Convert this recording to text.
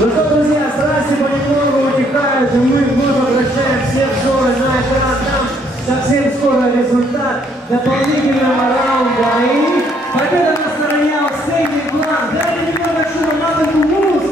Ну что, друзья, страсти понемногу утихают, и мы вновь возвращаем всех ссоры на экран. Там совсем скоро результат дополнительного раунда. И победа на стороне Алсейни Блан. Дайте немного шума, надо мус.